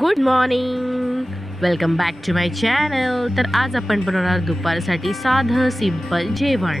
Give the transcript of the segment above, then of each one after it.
Good morning welcome back to my channel तर आज आपण बनवणार दुपारसाठी साधं सिंपल जेवण.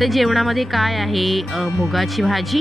तर जेवणामध्ये काय आहे? मुगाची भाजी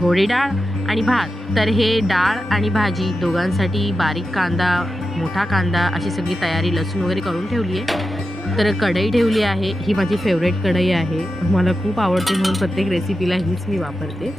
गोडी डाळ आणि भात. तर हे डाळ आणि भाजी दोघांसाठी बारीक कांदा मोठा कांदा अशी सगळी तयारी लसूण वगैरे करून ठेवली आहे. तर कढई ठेवली आहे. ही माझी फेवरेट कढई आहे. मला खूप आवडते म्हणून प्रत्येक रेसिपीला हीच मी वापरते.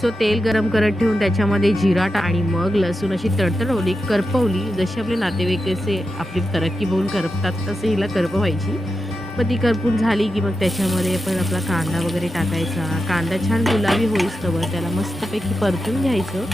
सो तेल गरम करत ठेवून त्याच्यामध्ये जिरा आणि मग लसूण अशी तडतडवली करपवली. जशी आपले नातेवाईक असे आपली तरक्की बघून करपतात तसे हिला करपवायची. मग ती करपून झाली की मग त्याच्यामध्ये आपण आपला कांदा वगैरे टाकायचा. कांदा छान गुलाबी होईस तवर त्याला मस्तपैकी परतून घ्यायचं.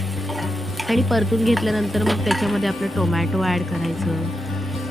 आणि परतून घेतल्यानंतर मग त्याच्यामध्ये आपलं टोमॅटो ॲड करायचं.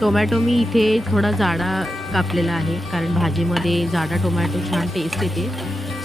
टोमॅटो मी इथे थोडा जाडा कापलेला आहे कारण भाजीमध्ये जाडा टोमॅटो छान टेस्ट येते.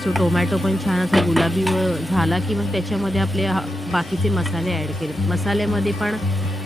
सो टोमॅटो पण छान असा गुलाबी झाला की मग त्याच्यामध्ये आपले हा- बाकीचे मसाले ॲड केले. मसाल्यामध्ये पण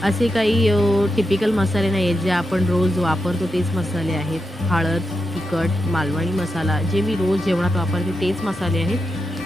असे काही टिपिकल मसाले नाही आहेत जे आपण रोज वापरतो तेच मसाले आहेत. हळद तिखट मालवणी मसाला जे मी रोज जेवणात वापरते तेच मसाले आहेत.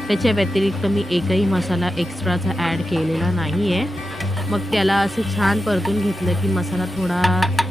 त्याच्या व्यतिरिक्त मी एकही मसाला एक्स्ट्राचा ॲड केलेला नाही आहे मग त्याला असं छान परतून घेतलं की मसाला थोडा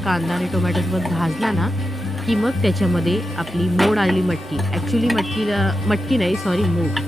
कांदा आणि टोमॅटोसोबत भाजला ना की मग त्याच्यामध्ये आपली मोड आली मटकी. ॲक्च्युली मटकीला मटकी नाही सॉरी मूग.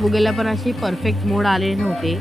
मुगेला पण असे परफेक्ट मोड आले नव्हते.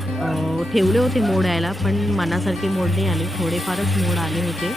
ठेवले होते मोड यायला पण मनासारखे मोड नाही आले. थोडेफारच मोड आले होते.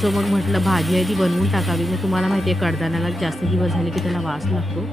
सो मग म्हटलं भाजी आहे ती बनवून टाकावी. मग तुम्हाला माहिती आहे कडधान्याला जास्त दिवस झाले की त्याला वास लागतो.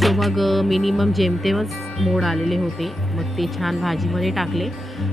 सो मग मिनिमम जेमतेमच मोड आलेले होते. मग ते छान भाजीमध्ये टाकले.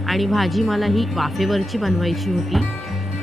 आणि भाजी मला ही वाफेवरची बनवायची होती.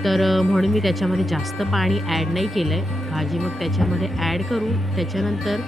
तर म्हणून मी त्याच्यामध्ये जास्त पाणी ॲड नाही केलं आहे भाजी मग त्याच्यामध्ये ॲड करून त्याच्यानंतर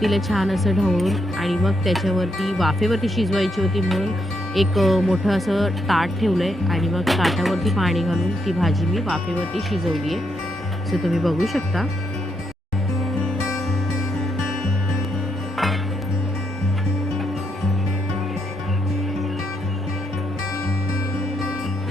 तिला छान असं ढवळून आणि मग त्याच्यावरती वाफेवरती शिजवायची होती म्हणून एक मोठं असं ताट ठेवलं आहे आणि मग ताटावरती पाणी घालून ती भाजी मी वाफेवरती शिजवली आहे सो तुम्ही बघू शकता.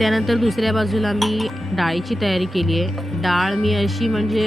त्यानंतर दुसऱ्या बाजूला मी डाळीची तयारी केली आहे. डाळ मी अशी म्हणजे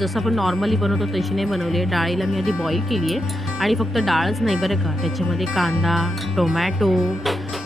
जसं आपण नॉर्मली बनवतो तशी नाही बनवली आहे. डाळीला मी आधी बॉईल केली आहे. आणि फक्त डाळच नाही बरं का. त्याच्यामध्ये कांदा टोमॅटो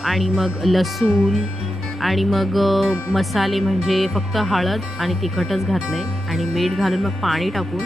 आणि मग लसूण आणि मग मसाले म्हणजे फक्त हळद आणि तिखटच घातलं आहे आणि मीठ घालून मग पाणी टाकून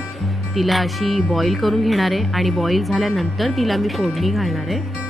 तिला अशी बॉईल करून घेणार आहे. आणि बॉईल झाल्यानंतर तिला मी फोडणी घालणार आहे.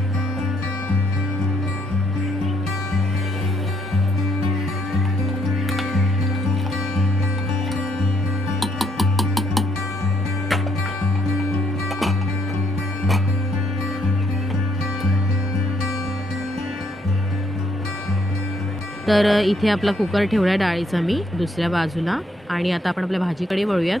तर इथे आपला कुकर ठेवला आहे डाळीचा मी दुसऱ्या बाजूला. आणि आता आपण आपल्या भाजीकडे वळूयात.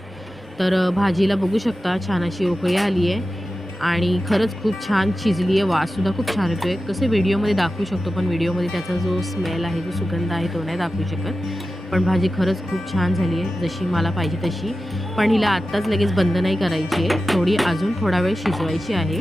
तर भाजीला बघू शकता छान अशी उकळी आली आहे आणि खरंच खूप छान शिजली आहे वाससुद्धा खूप छान येतो आहे कसं व्हिडिओमध्ये दाखवू शकतो पण व्हिडिओमध्ये त्याचा जो स्मेल आहे जो सुगंध आहे तो नाही दाखवू शकत. पण भाजी खरंच खूप छान झाली आहे जशी मला पाहिजे तशी. पण हिला आत्ताच लगेच बंद नाही करायची आहे थोडी अजून थोडा वेळ शिजवायची आहे.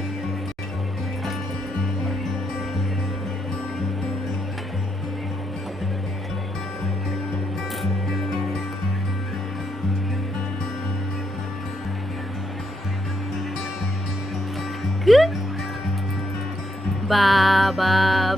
Baba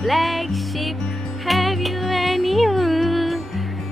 black sheep, have you any wool?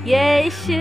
Yes.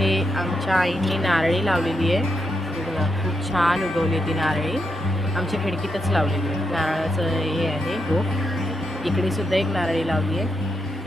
हे आमच्या आईने नारळी लावलेली आहे. बघा, खूप छान उगवली ती नारळी. आमच्या खिडकीतच लावलेली आहे. नारळाचं हे आहे गोप इकडे सुद्धा एक नारळी लावली आहे.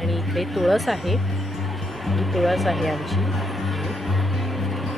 आणि इकडे तुळस आहे. ही तुळस आहे आमची.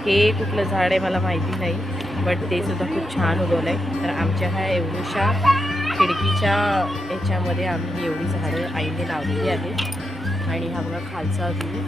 हे कुठलं झाड आहे मला माहिती नाही. बट ते सुद्धा खूप छान उगवलं आहे तर आमच्या ह्या एवढ्याशा खिडकीच्या ह्याच्यामध्ये आम्ही एवढी झाडं आईने लावलेली आहेत. आणि हा बघा खालचा व्ह्यू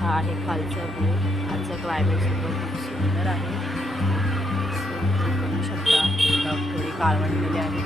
हा आहे खालचा व्ह्यू खालचा क्लायमेट सुद्धा खूप सुंदर आहे. तुम्ही बघू शकता. थोडी थोडे आहे.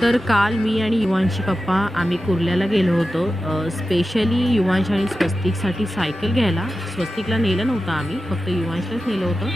तर काल मी आणि युवांशी पप्पा आम्ही कुर्ल्याला गेलो होतो. स्पेशली युवांश आणि स्वस्तिकसाठी सायकल घ्यायला. स्वस्तिकला नेलं नव्हतं आम्ही फक्त युवांशलाच नेलं होतं.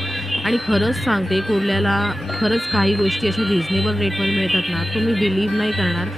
आणि खरंच सांगते कुर्ल्याला खरंच काही गोष्टी अशा रिजनेबल रेटमध्ये मिळतात ना तुम्ही बिलीव्ह नाही करणार.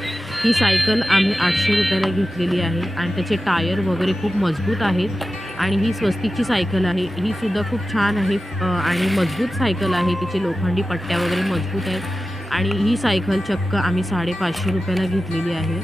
ही सायकल आम्ही आठशे रुपयाला घेतलेली आहे आणि त्याचे टायर वगैरे खूप मजबूत आहेत. आणि ही स्वस्तिकची सायकल आहे. ही सुद्धा खूप छान आहे. आणि मजबूत सायकल आहे. तिचे लोखंडी पट्ट्या वगैरे मजबूत आहेत. आणि ही सायकल चक्क आम्ही साडेपाचशे रुपयाला घेतलेली आहे.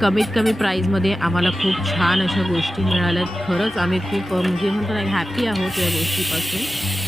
कमीत कमी प्राईजमध्ये आम्हाला खूप छान अशा गोष्टी मिळाल्यात. खरंच आम्ही खूप म्हणजे म्हणतो ना हॅपी आहोत या गोष्टीपासून.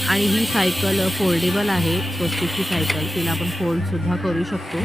आणि ही सायकल फोल्डेबल आहे. स्वस्तिकची सायकल तिला आपण फोल्डसुद्धा करू शकतो.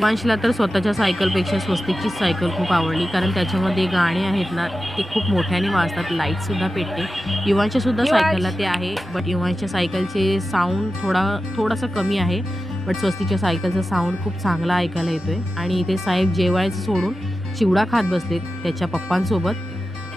वंशला तर स्वतःच्या सायकलपेक्षा स्वस्तिकचीच सायकल खूप आवडली कारण त्याच्यामध्ये गाणे आहेत ना ते खूप मोठ्याने वाजतात लाईटसुद्धा पेटते. युवांच्या सुद्धा युवांश. सायकलला ते आहे बट युवांच्या सायकलचे साऊंड थोडा थोडासा कमी आहे बट स्वस्तिकच्या सायकलचा साऊंड खूप चांगला ऐकायला येतोय. आणि इथे साहेब जेवायचं सोडून चिवडा खात बसलेत त्याच्या पप्पांसोबत.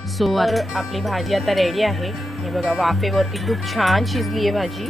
सो आपली भाजी आता रेडी आहे. हे बघा वाफेवरती खूप छान शिजली आहे भाजी.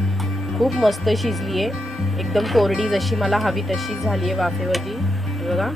खूप मस्त शिजली आहे. एकदम कोरडी जशी मला हवी तशी झाली आहे वाफेवरती. बघा.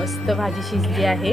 मस्त भाजी शिजली आहे.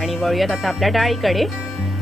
आणि वळूयात आता आपल्या डाळीकडे.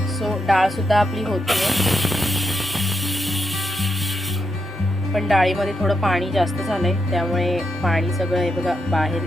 सो डाळसुद्धा आपली होती पण डाळीमध्ये थोडं पाणी जास्त झालंय. त्यामुळे पाणी सगळं हे बघा बाहेर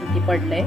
किती पडलंय.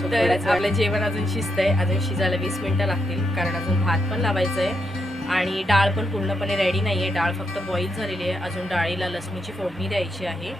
So, तर आपलं जेवण अजून शिजतंय. अजून शिजायला वीस मिनिटं लागतील. कारण अजून भात पण लावायचं आहे आणि डाळ पण पूर्णपणे रेडी नाही आहे डाळ फक्त बॉईल झालेली आहे. अजून डाळीला लसणीची फोडणी द्यायची आहे.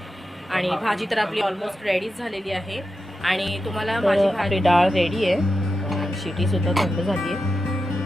आणि भाजी तर आपली ऑलमोस्ट रेडीच झालेली आहे. आणि तुम्हाला माझी भाजी डाळ रेडी आहे. शिटी सुद्धा थंड झाली आहे.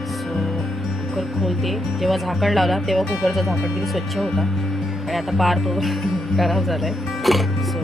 सो कुकर खोलते. जेव्हा झाकण लावला तेव्हा कुकरचं झाकण किती स्वच्छ होता. आणि आता पार तो खराब झाला आहे सो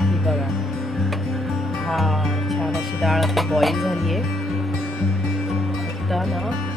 ही बघा. हा छान अशी डाळ आता बॉईल झाली आहे. ना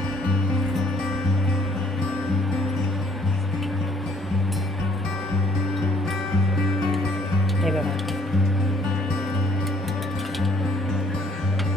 हे बघा.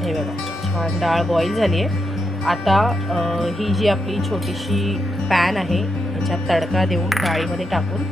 हे बघा छान डाळ बॉईल झाली आहे. आता ही जी आपली छोटीशी पॅन आहे ह्याच्यात तडका देऊन डाळीमध्ये टाकून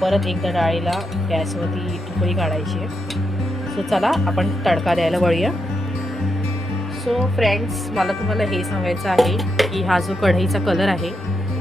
परत एकदा डाळीला गॅसवरती ठिपळी काढायची आहे. सो चला आपण तडका द्यायला वळूया. सो फ्रेंड्स मला तुम्हाला हे सांगायचं आहे की हा जो कढईचा कलर आहे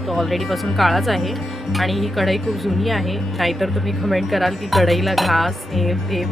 तो ऑलरेडीपासून काळाच आहे. आणि ही कढई खूप जुनी आहे. नाहीतर तुम्ही कमेंट कराल की कढईला घास हे ते.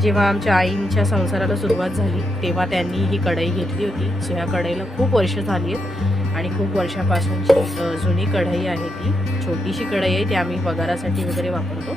जेव्हा आमच्या आईंच्या संसाराला सुरुवात झाली तेव्हा त्यांनी ही कढई घेतली होती. सो ह्या कढईला खूप वर्ष झाली आहेत. आणि खूप वर्षापासूनची जुनी कढई आहे ती. छोटीशी कढई आहे ती आम्ही पगारासाठी वगैरे वापरतो.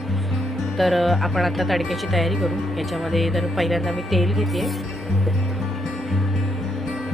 तर आपण आता तडक्याची तयारी करू. याच्यामध्ये तर पहिल्यांदा मी तेल घेते.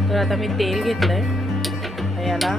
तर आता मी तेल घेतलं आहे याला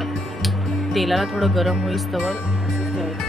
तेलाला थोडं गरम होईस तवर.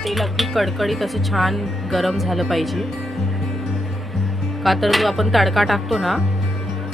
तेल अगदी कडकडीत असं छान गरम झालं पाहिजे. का तर जो आपण तडका टाकतो ना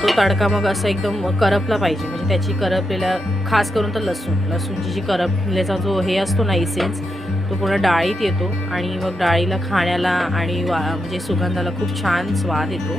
तो तडका मग असा एकदम करपला पाहिजे. म्हणजे त्याची करपलेला खास करून तर लसूण. लसूणची जी करपल्याचा जो हे असतो ना इसेन्स तो पूर्ण डाळीत येतो आणि मग डाळीला खाण्याला आणि वा म्हणजे सुगंधाला खूप छान स्वाद येतो.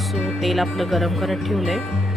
सो तेल आपलं गरम करत ठेवलं आहे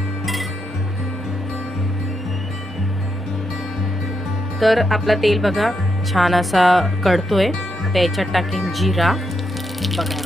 तर आपला तेल बघा छान असा कडतोय आता याच्यात टाकेन जिरा. बघा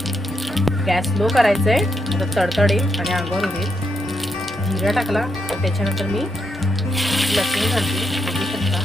गॅस लो करायचं आहे आता तडतडेल आणि अंगावर होईल जिरा टाकला तर त्याच्यानंतर मी लसूण घालते. बघू शकता.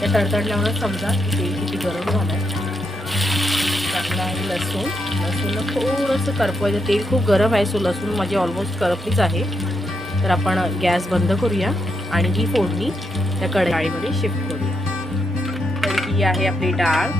त्या तडतडल्यावर समजा तेल किती गरम झालं आहे टाकला आहे लसूण. लसूणला थोडंसं करपवायचं. तेल खूप गरम आहे सो लसूण माझी ऑलमोस्ट करपलीच आहे. तर आपण गॅस बंद करूया. आणि ही फोडणी त्या कढाईमध्ये शिफ्ट करूया. तर ही आहे आपली डाळ.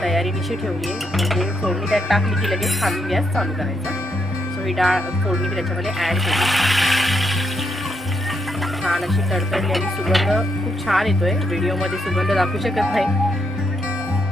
तयारी निशी ठेवली आहे म्हणजे फोडणी त्यात टाकली की लगेच खाली गॅस चालू करायचा. सो ही डाळ फोडणी त्याच्यामध्ये ॲड केली. छान अशी तडतडली आणि सुगंध खूप छान येतोय. व्हिडिओमध्ये सुगंध दाखवू शकत नाही.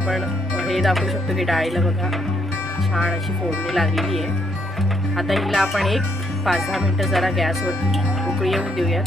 पण हे दाखवू शकतो की डाळीला बघा छान अशी फोडणी लागलेली आहे आता हिला आपण एक पाच दहा मिनटं जरा गॅसवर उकळी येऊन देऊयात.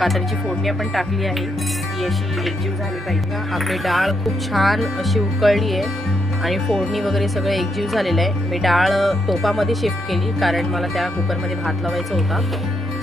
कातरची फोडणी आपण टाकली आहे. ती अशी एकजीव झाली पाहिजे. आपली डाळ खूप छान अशी उकळली आहे आणि फोडणी वगैरे सगळं एकजीव झालेलं आहे. मी डाळ तोपामध्ये शिफ्ट केली कारण मला त्या कुकरमध्ये भात लावायचा होता.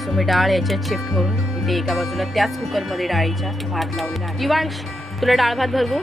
सो मी डाळ याच्यात शिफ्ट करून इथे एका बाजूला त्याच कुकरमध्ये डाळीच्या भात लावलेला आहे. युवांश तुला डाळ भात भरवू?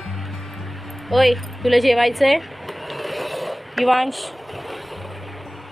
ओय तुला जेवायचं आहे? युवांश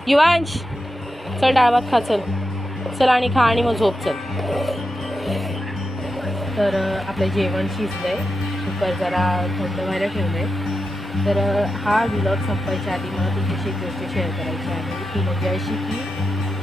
युवांश चल डाळ भात खा चल. चल आणि खा आणि मग झोप चल. तर आपलं जेवण शिजलं आहे कुकर जरा थंड व्हायला ठेवलं आहे तर हा विलॉग संपायच्या आधी मला तुमच्याशी एक गोष्ट शेअर करायची आहे ती म्हणजे अशी की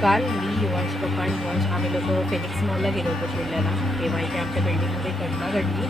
काल मी युवांश पप्पा आणि युवांश आम्ही लोक फेनिक्स मॉलला गेलो होतो फिरल्याला तेव्हा इथे आमच्या बिल्डिंगमध्ये घटना घडली.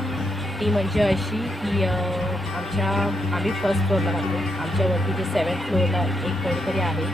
ती म्हणजे अशी की आमच्या आम्ही फर्स्ट फ्लोअरला राहतो. आमच्यावरती जे सेवन्थ फ्लोअरला एक कोणीतरी आहे.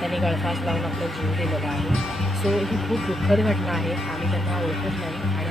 त्यांनी गळफास लावून आपला जीव दिलेला आहे. सो ही खूप दुःखद घटना आहे. आम्ही त्यांना ओळखत नाही. आणि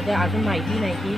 आमची अजून माहिती नाही की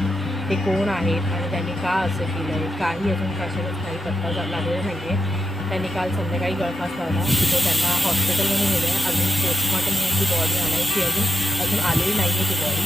ते कोण आहेत आणि त्यांनी का असं केलं आहे काही अजून कशालाच काही पत्ता लागलेला नाही आहे त्यांनी काल संध्याकाळी गळफास लावला. तो त्यांना हॉस्पिटलमध्ये नेलं. अजून पोस्टमॉर्टम म्हणून ती बॉडी आणायची. अजून अजून आलेली नाही आहे ती बॉडी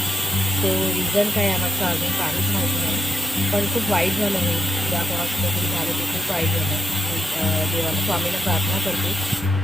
सो रिझन काय आहे अजून काहीच माहिती नाही. पण खूप वाईट झालं हे. ज्या कोणाचं झालं ते खूप वाईट झालं. देवाला स्वामीला प्रार्थना करते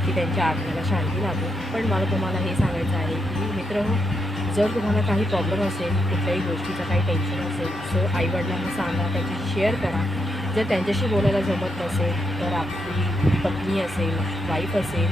की त्यांच्या आत्म्याला शांती लाभो. पण मला तुम्हाला हे सांगायचं आहे की मित्र जर तुम्हाला काही प्रॉब्लेम असेल कुठल्याही गोष्टीचं काही टेन्शन असेल सो आईवडिलांना सांगा त्याची शेअर करा. जर त्यांच्याशी बोलायला जमत नसेल तर आपली पत्नी असेल वाईफ असेल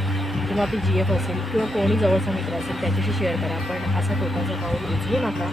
किंवा आपली जी एफ असेल किंवा कोणी जवळचा मित्र असेल त्याच्याशी शेअर करा. पण असा टोकाचा पाऊल उचलू नका.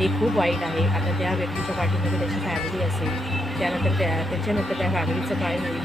हे खूप वाईट आहे. आता त्या व्यक्तीच्या पाठीमध्ये त्याची फॅमिली असेल. त्यानंतर त्या त्याच्यानंतर त्या फॅमिलीचं काय होईल?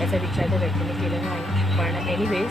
याचा विचार त्या व्यक्तीने केला नाही. पण एनिवेज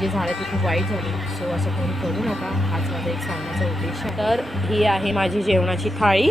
जे झालं ते खूप वाईट झाली. सो असं कोणी करू नका. हाच माझा एक सांगण्याचा उद्देश आहे. तर ही आहे माझी जेवणाची थाळी.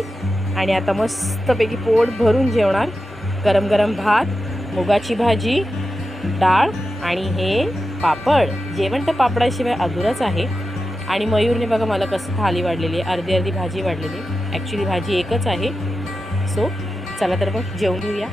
आणि आता मस्तपैकी पोट भरून जेवणार. गरम गरम भात मुगाची भाजी डाळ आणि हे पापड. जेवण तर पापडाशिवाय अधुरंच आहे. आणि मयूरने बघा मला कसं थाली वाढलेली आहे. अर्धी अर्धी भाजी वाढलेली ॲक्च्युली भाजी एकच आहे. सो चला तर मग जेवून घेऊया.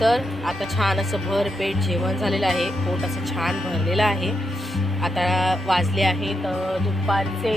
तर आता छान असं भरपेट जेवण झालेलं आहे. पोट असं छान भरलेलं आहे. आता वाजले आहेत दुपारचे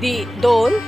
दी दोन.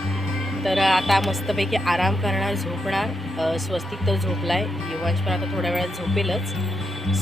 तर आता मस्तपैकी आराम करणार झोपणार. स्वस्तिक तर झोपला आहे युवांश पण आता थोड्या वेळात झोपेलच.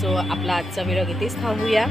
सो आपला आजचा व्हिडिओ इथेच थांबूया.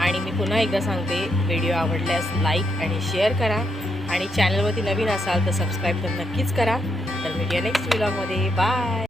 आणि मी पुन्हा एकदा सांगते व्हिडिओ आवडल्यास लाईक आणि शेअर करा. आणि चॅनलवरती नवीन असाल तर सबस्क्राईब तर नक्कीच करा. तर व्हिडिओ नेक्स्ट व्हिलॉगमध्ये. बाय!